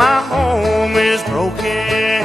My home is broken.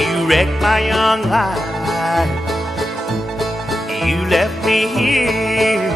You wrecked my young life. You left me here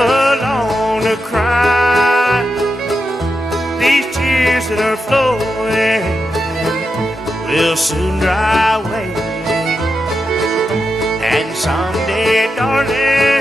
alone to cry. These tears that are flowing will soon dry away. And someday, darling,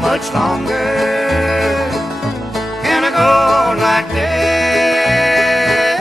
much longer can I go like this?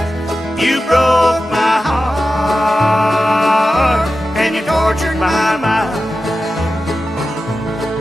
You broke my heart and you tortured my mind.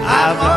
I've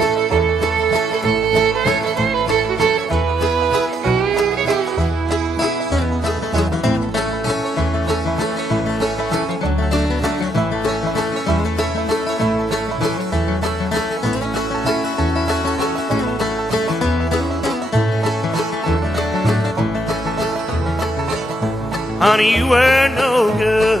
Honey, you were no good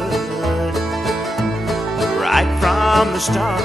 right from the start.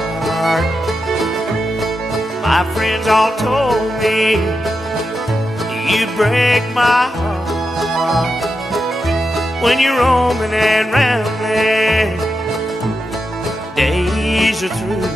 My friends all told me you'd break my heart when you're roaming and rambling. Days are through.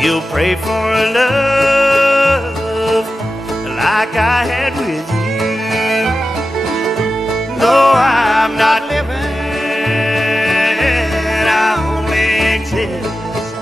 You'll pray for a love like I had with you. No, I'm not living, I only exist.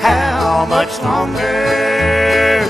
How much longer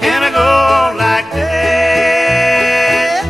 can I go like this?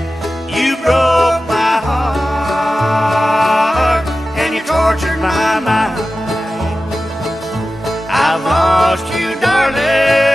You broke my heart and you tortured my mind. I've lost you, darling.